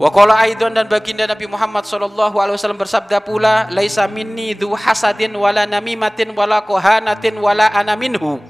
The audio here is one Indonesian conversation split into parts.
Wa qala aidan dan baginda Nabi Muhammad sallallahu alaihi wasallam bersabda pula, "Laisa minni dzu hasadin wala namimatin wala kohanatin wala ana minhu."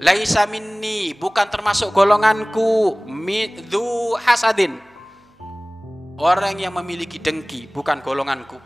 Laisa minni bukan termasuk golonganku dzu hasadin. Orang yang memiliki dengki bukan golonganku.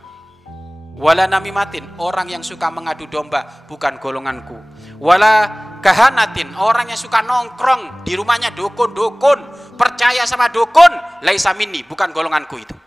Wala namimatin, orang yang suka mengadu domba bukan golonganku. Wala kahanatin, orang yang suka nongkrong di rumahnya dukun-dukun, percaya sama dukun, laisa minni, bukan golonganku itu.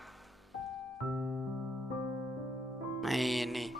Nah ini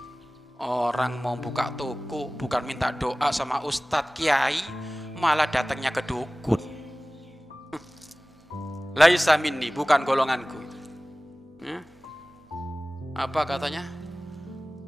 orang mau buka toko bukan minta doa sama ustadz kiai, malah datangnya ke dukun. Laisa minni, bukan golonganku itu. Hmm? Apa katanya?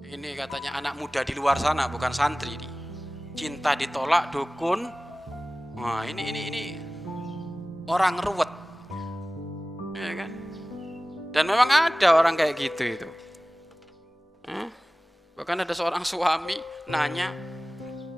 Ini katanya anak muda di luar sana, bukan santri nih cinta ditolak dukun wah ini ini ini orang ruwet. Ya kan? Dan memang ada orang kayak gitu itu. Eh? bahkan ada seorang suami nanya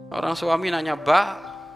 orang suami nanya mbak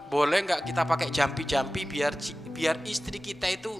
boleh nggak kita pakai jampi-jampi biar biar istri kita itu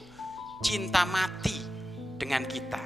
cinta mati dengan kita?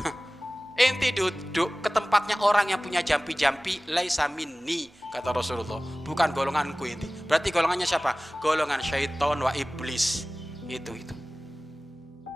Enti duduk ke tempatnya orang yang punya jampi-jampi laisa minni kata Rasulullah. Bukan golonganku ini berarti golongannya siapa? Golongan syaiton wa iblis itu itu.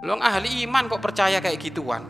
Lo ahli iman kok percaya kayak gituan?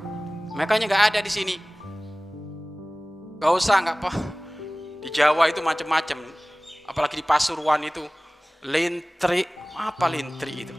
Makanya nggak ada di sini. Gak usah nggak apa. Di Jawa itu macam-macam apalagi di Pasuruan itu lintri apa lintri itu?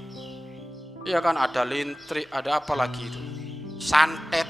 Ya kan ada lintri ada apa lagi itu? Santet.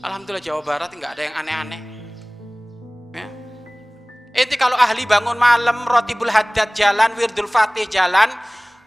Alhamdulillah Jawa Barat nggak ada yang aneh-aneh. Inti kalau ahli bangun malam, rotibul haddad jalan, wirdul fatih jalan,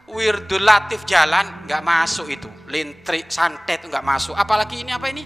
wirdul latif jalan, nggak masuk itu. Lintri, santet nggak masuk. Apalagi ini apa ini?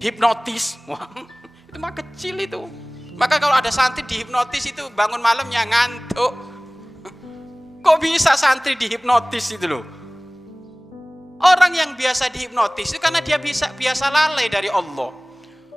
Hipnotis. Wah, itu mah kecil itu. Maka kalau ada santri dihipnotis itu bangun malamnya ngantuk. Kok bisa santri dihipnotis itu loh? Orang yang biasa dihipnotis itu karena dia bisa biasa lalai dari Allah.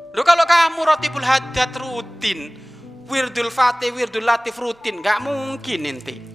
Loh kalau kamu rotibul haddad rutin, wirdul fatih, wirdul latif rutin, nggak mungkin nanti.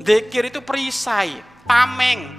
Dikir itu perisai, tameng.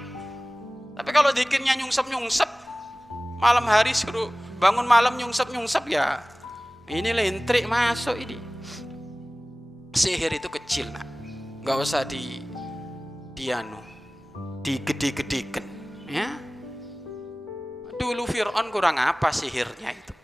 Tapi kalau dikirnya nyungsep-nyungsep, malam hari suruh bangun malam nyungsep-nyungsep ya, ini lentrik masuk ini. Sihir itu kecil nak, nggak usah di dianu, digede-gedekan, ya. Dulu Fir'aun kurang apa sihirnya itu?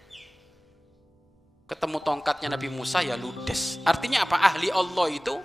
ketemu tongkatnya Nabi Musa ya ludes. Artinya apa? Ahli Allah itu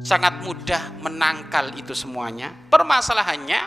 sangat mudah menangkal itu semuanya. Permasalahannya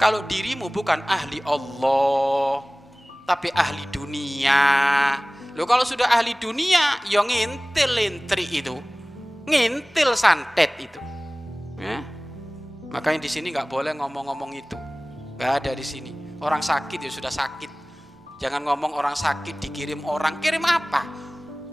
kalau dirimu bukan ahli Allah, tapi ahli dunia. Lo kalau sudah ahli dunia, ya ngintil itu, ngintil santet itu. Ya? Makanya di sini nggak boleh ngomong-ngomong itu, nggak ada di sini. Orang sakit ya sudah sakit, Jangan ngomong orang sakit dikirim orang. Kirim apa?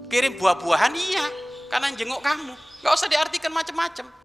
Kirim buah-buahan iya. Karena jenguk kamu. Gak usah diartikan macam-macam.